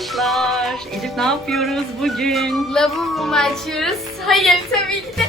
arkadaşlar. Elif ne yapıyoruz bugün? Labubumu açıyoruz. Hayır tabii ki de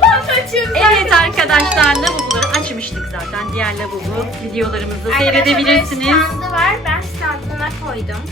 panda açıyoruz. Evet arkadaşlar lavaboları açmıştık zaten. Diğer lavabo videolarımızı seyredebilirsiniz. Standı var. Ben standına koydum.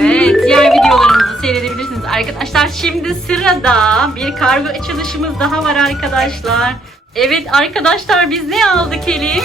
Evet diğer videolarımızı seyredebilirsiniz arkadaşlar. Şimdi sırada bir kargo açılışımız daha var arkadaşlar. Evet arkadaşlar biz ne aldık Elif?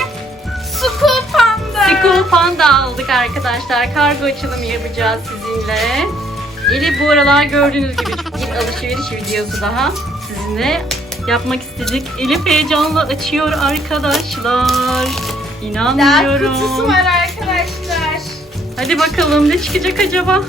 School School Panda aldık arkadaşlar. Kargo açılımı yapacağız sizinle. Elif bu aralar gördüğünüz gibi bir alışveriş videosu daha sizinle yapmak istedik. Elif heyecanla açıyor arkadaşlar. Daha İnanmıyorum. kutusu var arkadaşlar. Hadi bakalım ne çıkacak acaba?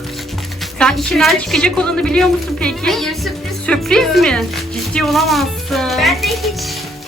Sen içinden çıkacak olanı biliyor musun peki? Hayır sürpriz. Sürpriz kutu. mi? Ciddi olamazsın. Ben de hiç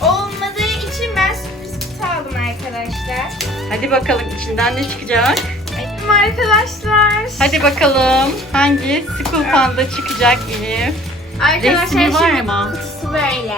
olmadığı için ben sürpriz kutu aldım arkadaşlar. Hadi bakalım içinden ne çıkacak? Benim arkadaşlar. Hadi bakalım hangi School Panda çıkacak Elif? Arkadaşlar Resmi var şimdi ama. kutusu böyle.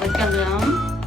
Bakalım.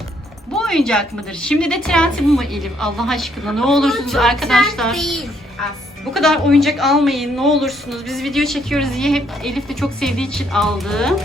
Bu oyuncak mıdır? Şimdi de trend bu mu Elif? Allah aşkına ne olursunuz Çok arkadaşlar. trend değil aslında. Bu kadar oyuncak almayın ne olursunuz. Biz video çekiyoruz diye hep Elif de çok sevdiği için aldı.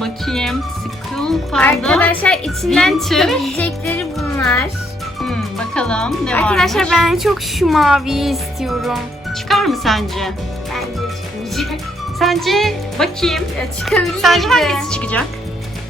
Bakayım. School Panda. Arkadaşlar içinden Winter. çıkabilecekleri bunlar. Hmm, bakalım ne Arkadaşlar varmış. ben çok şu maviyi istiyorum. Çıkar mı sence? Bence çıkmayacak. Sence bakayım. Ya çıkabilir Sence de. hangisi çıkacak?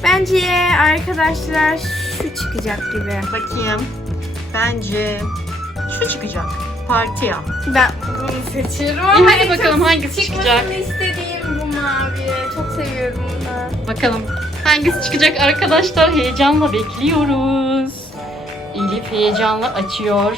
Bence arkadaşlar şu çıkacak gibi. Bakayım. Bence şu çıkacak. Partiya. Ben bunu seçiyorum ama hadi bakalım hangisi çıkacak. İstediğim bu mavi. Çok seviyorum bunu. Bakalım hangisi çıkacak arkadaşlar heyecanla bekliyoruz. Heyecanla açıyor.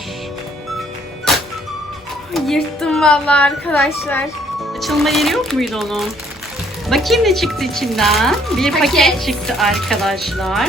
Yırttım vallahi arkadaşlar. Açılma yeri yok muydu onun? Bakayım ne çıktı içinden. Bir paket, Paket. çıktı arkadaşlar.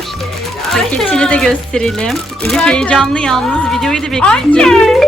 Paketini de gösterelim. Elif heyecanlı yalnız videoyu da bekleyeceğim.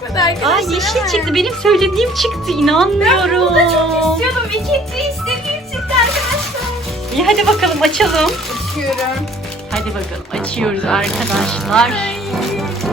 Çıkmadı arkadaşlar. Aa yeşil ama. çıktı. Benim söylediğim çıktı. Ben İnanmıyorum. bunu da çok istiyordum. İkinci istediğim çıktı arkadaşlar. İyi hadi bakalım açalım. Açıyorum. Hadi bakalım açıyoruz arkadaşlar. Ay.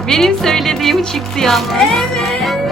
Benim söylediğim çıktı yalnız. Evet.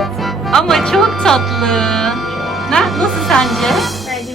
Ama çok tatlı. Ne, nasıl sence? Bence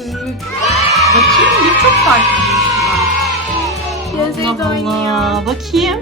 Bakayım bir çok farklı. gözleri de Allah oynuyor. Allah. Bakayım.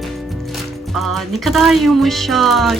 Aa ne kadar yumuşak.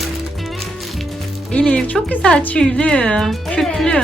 Elif çok güzel tüylü, köklü.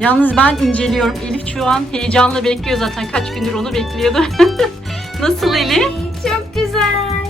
Yalnız ben inceliyorum. Elif şu an heyecanla bekliyor zaten. Kaç gündür onu bekliyordu. Nasıl Elif? Çok güzel.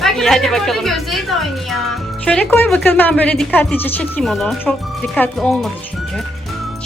Bak İyi, hadi bakalım. Gözleri de oynuyor. Şöyle koy bakalım ben böyle dikkatlice çekeyim onu. Çok dikkatli olmadı çünkü.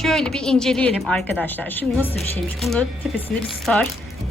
Şöyle bir inceleyelim arkadaşlar. Şimdi nasıl bir şeymiş? Bunda tepesinde bir star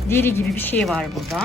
deri gibi bir şey var burada.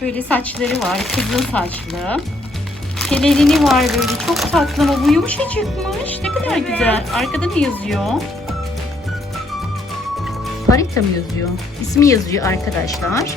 Böyle saçları var. Kızıl saçlı. Pelerini var böyle. Çok tatlı ama bu yumuşacıkmış. Ne kadar Evet. güzel. Arkada ne yazıyor? Harita mı yazıyor? İsmi yazıyor arkadaşlar.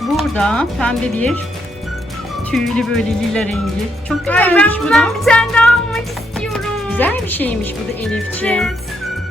Burada pembe bir tüylü böyle lila rengi. Çok Ay güzelmiş ben bu da. bir tane daha almak istiyorum. Güzel bir şeymiş bu da Elifciğim. Evet.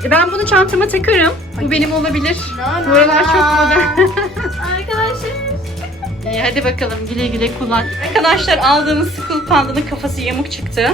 E ben bunu çantama takarım. Bu benim olabilir. No, Bu aralar çok modern. Arkadaşlar. İyi hadi bakalım güle güle kullan. Arkadaşlar aldığımız Skull Panda'nın kafası yamuk çıktı.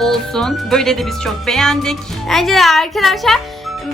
Olsun. Böyle de biz çok beğendik. Bence de arkadaşlar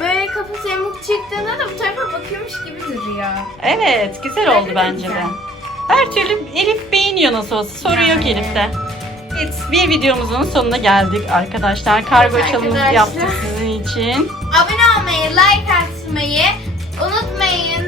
böyle kafası yamuk çıktığında da bu tarafa bakıyormuş gibi duruyor. Evet güzel oldu bence de. Her türlü Elif beğeniyor nasıl olsa. Soru yok. Elif'te. Evet bir videomuzun sonuna geldik arkadaşlar. Kargo Evet açılımımızı arkadaşlar. yaptık sizin için. Abone olmayı, like atmayı unutmayın.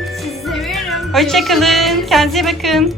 Hoşçakalın. Kendinize bakın.